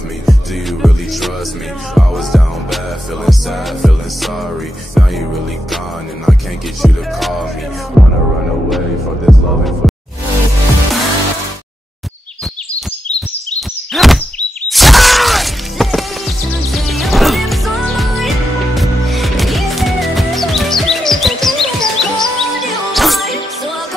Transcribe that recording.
love me? Do you really trust me? I was down bad, feeling sad, feeling sorry. Now you really gone and I can't get you to call me. Wanna run away from this loving for